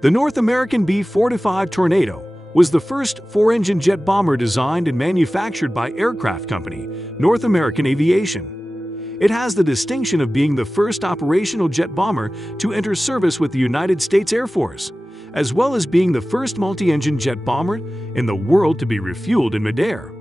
The North American B-45 Tornado was the first four-engine jet bomber designed and manufactured by aircraft company North American Aviation. It has the distinction of being the first operational jet bomber to enter service with the United States Air Force, as well as being the first multi-engine jet bomber in the world to be refueled in midair.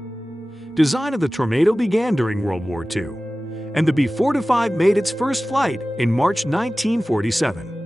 Design of the Tornado began during World War II, and the B-45 made its first flight in March 1947.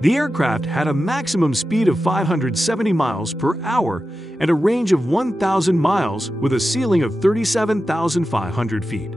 The aircraft had a maximum speed of 570 miles per hour and a range of 1,000 miles with a ceiling of 37,500 feet.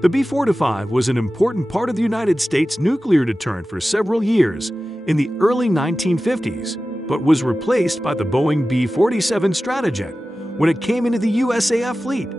The B-45 was an important part of the United States nuclear deterrent for several years in the early 1950s, but was replaced by the Boeing B-47 Stratojet when it came into the USAF fleet.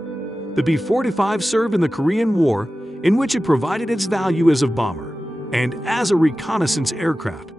The B-45 served in the Korean War, in which it provided its value as a bomber and as a reconnaissance aircraft.